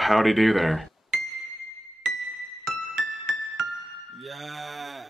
howdy do there. Yeah.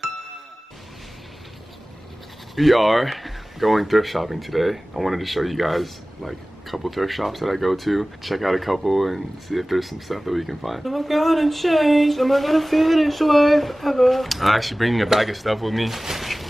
We are going thrift shopping today. I wanted to show you guys like a couple thrift shops that I go to, check out a couple and see if there's some stuff that we can find. Am I gonna change? Am I gonna feel this way forever? I'm actually bringing a bag of stuff with me,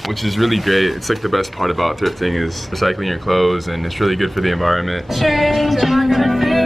which is really great. It's like the best part about thrifting is recycling your clothes and it's really good for the environment. Change.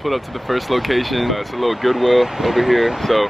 Pulled up to the first location. Uh, it's a little Goodwill over here, so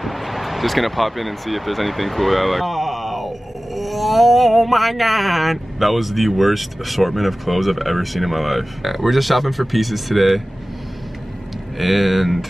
just gonna pop in and see if there's anything cool that I like. Oh my god. That was the worst assortment of clothes I've ever seen in my life. We're just shopping for pieces today. And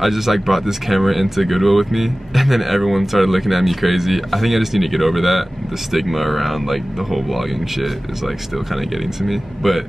I just like brought this camera into Goodwill with me. And then everyone started looking at me crazy. I think I just need to get over that. The stigma around like the whole vlogging shit is like still kind of getting to me. But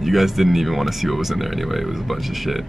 you guys didn't even want to see what was in there anyway. It was a bunch of shit.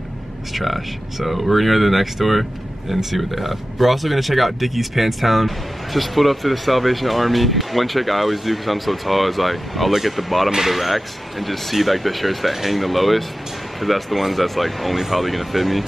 It's trash. So we're gonna go to the next store and see what they have. We're also gonna check out Dickies Pants Town. Just pulled up to the Salvation Army. One trick I always do because I'm so tall is like, I'll look at the bottom of the racks and just see like the shirts that hang the lowest because that's the ones that's like only probably gonna fit me.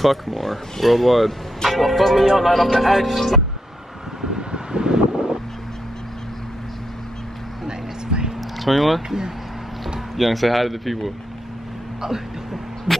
Fuck more, worldwide. Well, fuck me all night off the edge. No, that's fine. 21? Yeah. Young, say hi to the people.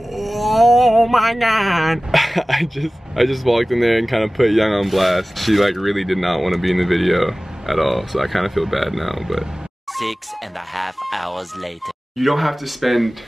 Oh my god. I just I just walked in there and kind of put Young on blast. She like really did not want to be in the video at all, so I kind of feel bad now, but Six and a half hours later. you don't have to spend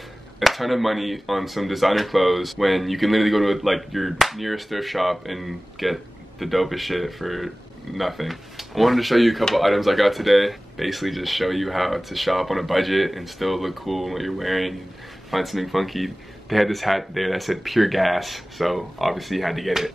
a ton of money on some designer clothes when you can literally go to like your nearest thrift shop and get the dopest shit for nothing. I wanted to show you a couple items I got today. Basically just show you how to shop on a budget and still look cool in what you're wearing and find something funky. They had this hat there that said pure gas, so obviously you had to get it.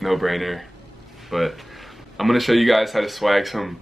No brainer. But I'm gonna show you guys how to swag some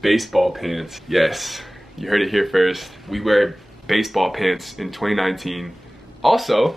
baseball pants. Yes, you heard it here first. We wear baseball pants in 2019. Also,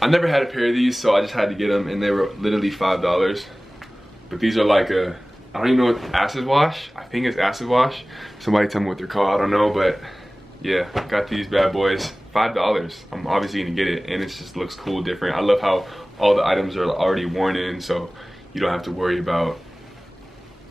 I never had a pair of these, so I just had to get them, and they were literally five dollars. But these are like a, I don't even know what acid wash. I think it's acid wash. Somebody tell me what they're called. I don't know, but yeah, got these bad boys. Five dollars. I'm obviously gonna get it, and it just looks cool, different. I love how all the items are already worn in, so you don't have to worry about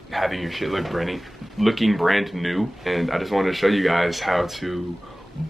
having your shit look brand looking brand new and I just wanted to show you guys how to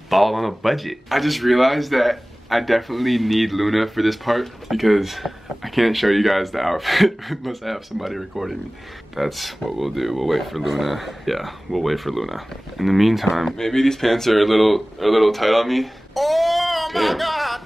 ball on a budget. I just realized that I definitely need Luna for this part because I can't show you guys the outfit unless I have somebody recording me. That's what we'll do. We'll wait for Luna. Yeah, we'll wait for Luna. In the meantime, maybe these pants are a little are a little tight on me. Oh my Damn. god.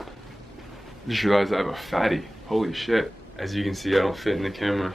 Just realized I have a fatty. Holy shit. As you can see, I don't fit in the camera.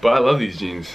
But I love these jeans.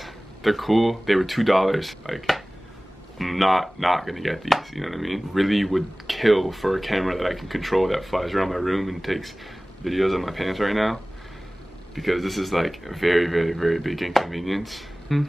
They're cool. They were $2. Like, I'm not, not gonna get these, you know what I mean? Really would kill for a camera that I can control that flies around my room and takes videos of my pants right now. Because this is like a very, very, very big inconvenience. Hmm.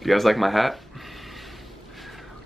You guys like my hat?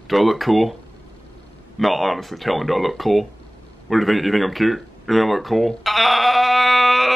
Do I look cool? No, honestly, tell me, do I look cool? What do you think? You think I'm cute? You think I look cool? Oh,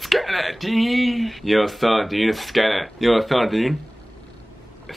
scanner, dude. Yo, son, dude, it's scanner. Yo, son, dude.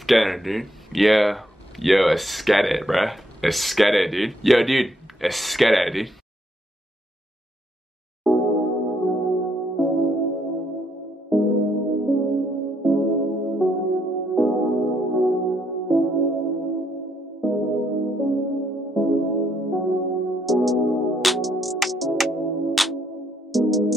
Scanner, dude. Yeah. Yo, it's scatter, bruh. It's scatter, dude. Yo, dude, it's scatter, dude.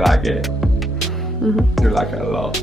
like it. Mm -hmm. Do like it a lot.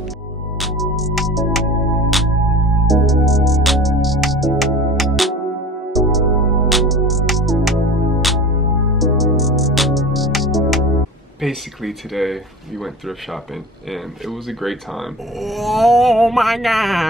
Basically today we went thrift shopping and it was a great time. Oh my god!